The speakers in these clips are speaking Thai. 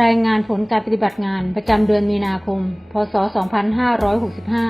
รายงานผลการปฏิบัติงานประจำเดือนมีนาคม พศ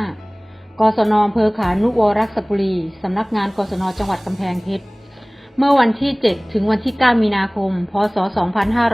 2565 กศนอำเภอขานุวรักษบุรี สำนักงานกศนจังหวัดกำแพงเพชร เมื่อวันที่ 7 ถึงวันที่ 9 มีนาคม พศ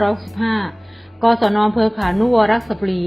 2565 กศนอำเภอขานุวรักษบุรี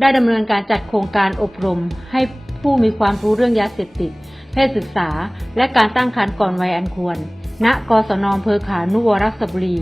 ได้ดำเนินการจัดโครงการอบรม ให้ผู้มีความรู้เรื่องยาเสพติด เพศศึกษา และการตั้งครรภ์ก่อนวัยอันควร ณ กศนอำเภอขานุวรักษบุรี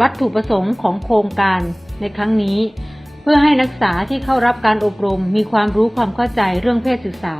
วัตถุประสงค์ของโครงการในครั้งนี้ เพื่อให้นักศึกษาที่เข้ารับการอบรม มีความรู้ความเข้าใจเรื่องเพศศึกษา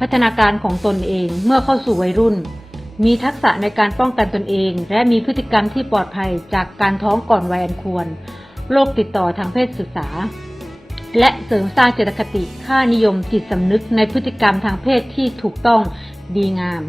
พัฒนาการของตนเองเมื่อเข้าสู่วัยรุ่น มีทักษะในการป้องกันตนเอง และมีพฤติกรรมที่ปลอดภัยจากการท้องก่อนวัยอันควรโรคติดต่อทางเพศศึกษา และเสริมสร้างเจตคติค่านิยมจิตสำนึกในพฤติกรรมทางเพศที่ถูกต้องดีงาม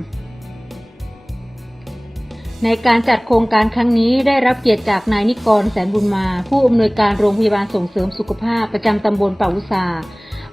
ในการจัดโครงการครั้งนี้ได้รับเกียรติจากนายนิกรแสนบุญมา ผู้อำนวยการโรงพยาบาลส่งเสริมสุขภาพประจำตำบลป่าอุษา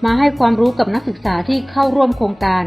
มาให้ความรู้กับนักศึกษาที่เข้าร่วมโครงการ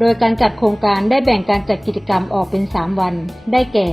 โดยการจัดโครงการได้แบ่งการจัดกิจกรรมออกเป็น 3 วัน ได้แก่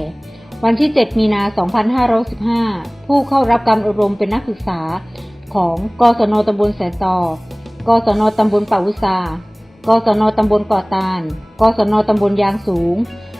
วันที่ 7 มีนา 2515 ผู้เข้ารับการอบรมเป็นนักศึกษา ของกศนตำบลแสนตอกศนตำบลป่าอุษากศนตำบลเกาะตาลกศนตำบลยางสูง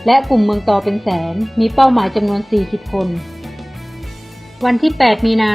และกลุ่มเมืองต่อเป็นแสน มีเป้าหมายจำนวน 40 คน วันที่ 8 มีนา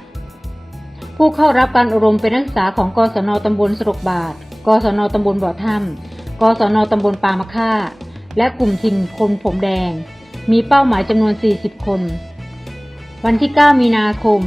2515 ผู้เข้ารับการอบรมเป็นนักศึกษาของกศนตำบลสรกบาท กศนตำบลบ่อถ้ำกศนตำบลปามะค่า และกลุ่มถิ่นคนผมแดง มีเป้าหมายจำนวน 40 คน วันที่ 9 มีนาคม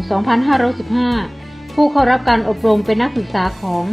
2515 ผู้เข้ารับการอบรมเป็นนักศึกษาของ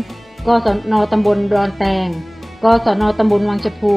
กศนตำบลดอนแตงกศนตำบลวังจพู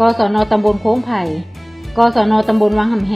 กศนตำบลโค้งไผ่ กศนตำบลวังหำแห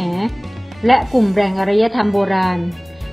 และกลุ่มแรงอารยธรรมโบราณ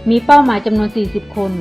มีเป้าหมายจำนวน 40 คน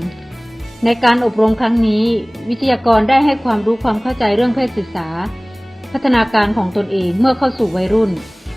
ในการอบรมครั้งนี้ วิทยากรได้ให้ความรู้ความเข้าใจเรื่องเพศศึกษา พัฒนาการของตนเองเมื่อเข้าสู่วัยรุ่น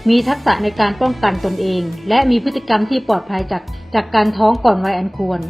มีทักษะในการป้องกันตนเอง และมีพฤติกรรมที่ปลอดภัยจากจากการท้องก่อนวัยอันควร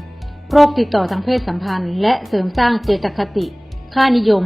โรคติดต่อทางเพศสัมพันธ์ และเสริมสร้างเจตคติ ค่านิยม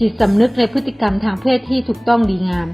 จิตสำนึกในพฤติกรรมทางเพศที่ถูกต้องดีงาม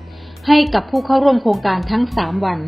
ให้กับผู้เข้าร่วมโครงการทั้ง 3 วัน